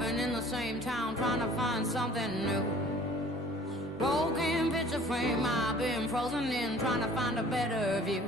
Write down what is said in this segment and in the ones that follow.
living in the same town, trying to find something new. Broken picture frame, I've been frozen in, trying to find a better view.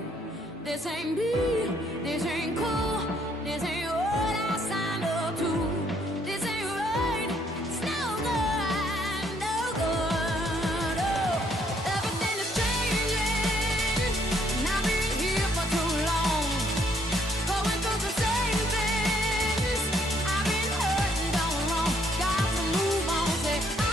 This ain't me, this ain't cool, this ain't what I signed up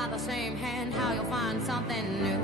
by the same hand how you'll find something new.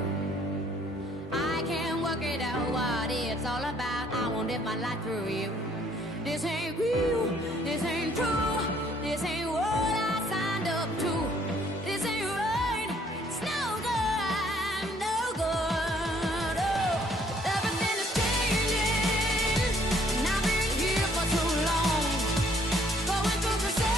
I can't work it out what it's all about. I won't live my life through you. This ain't real,